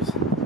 Peace.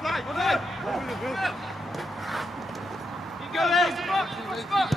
Fly, fly! Keep going, spot, spot!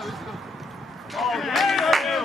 Oh, yeah!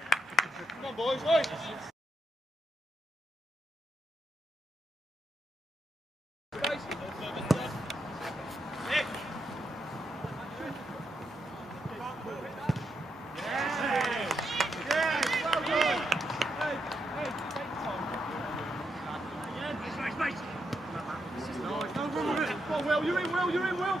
Will, you're in, Will, you're in, Will.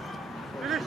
Finish.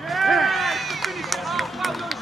Yeah! Finish it. Oh, well done,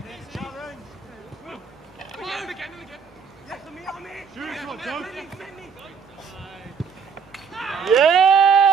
Yes!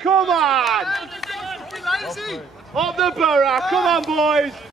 Come on! Up the borough! Come on, boys!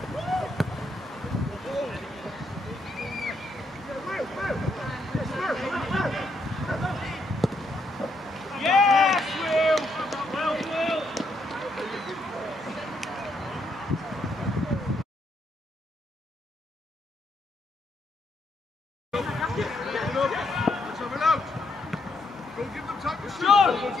Let's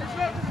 go.